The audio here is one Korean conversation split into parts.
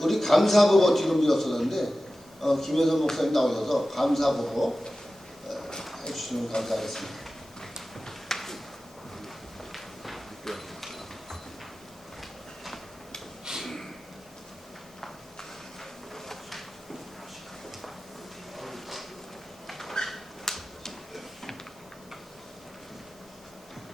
우리 감사보고 뒤로 밀었었는데 어, 김현선 목사님 나오셔서 감사보고 어, 해주시면 감사하겠습니다.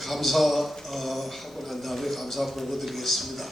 감사하고 난 다음에 감사 보고 드리겠습니다.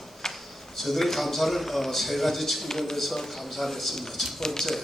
저희들은 감사를 어, 세 가지 측면에서 감사를 했습니다. 첫 번째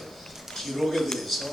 기록에 대해서,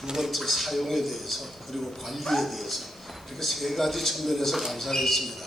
두 번째 사용에 대해서, 그리고 관리에 대해서 이렇게 세 가지 측면에서 감사를 했습니다.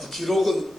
어, 기록은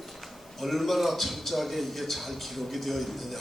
얼마나 철저하게 이게 잘 기록이 되어 있느냐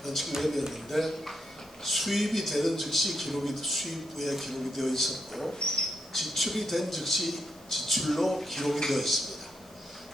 그런 측면이었는데 수입이 되는 즉시 기록이 수입부에 기록이 되어 있었고 지출이 된 즉시 지출로 기록이 되어 있습니다.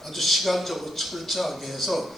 아주 시간적으로 철저하게 해서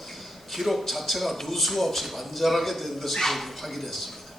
기록 자체가 누수 없이 완전하게 된 것을 확인했습니다.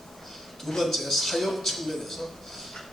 두 번째 사용 측면에서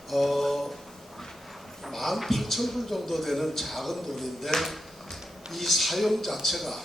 어, 18,000불 정도 되는 작은 돈인데 이 사용 자체가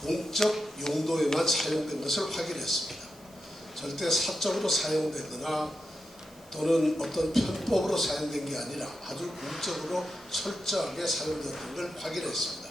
공적 용도에만 사용된 것을 확인했습니다. 절대 사적으로 사용되거나 또는 어떤 편법으로 사용된 게 아니라 아주 공적으로 철저하게 사용되었던 걸 확인했습니다.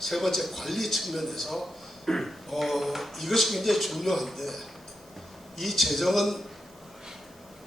세 번째 관리 측면에서 어, 이것이 굉장히 중요한데 이 재정은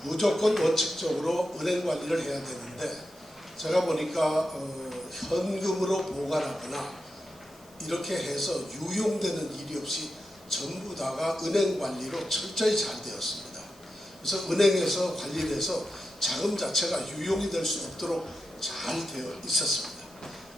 무조건 원칙적으로 은행 관리를 해야 되는데 제가 보니까 어, 현금으로 보관하거나 이렇게 해서 유용되는 일이 없이 전부 다가 은행 관리로 철저히 잘 되었습니다. 그래서 은행에서 관리를 해서 자금 자체가 유용이 될수 없도록 잘 되어 있었습니다.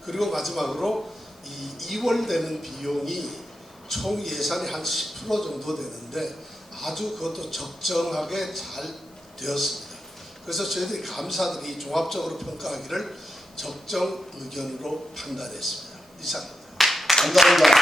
그리고 마지막으로 이 이월되는 비용이 총 예산이 한 10% 정도 되는데 아주 그것도 적정하게 잘 되었습니다. 그래서 저희들이 감사들이 종합적으로 평가하기를 적정 의견으로 판단했습니다. 이상입니다. 감사합니다. 네.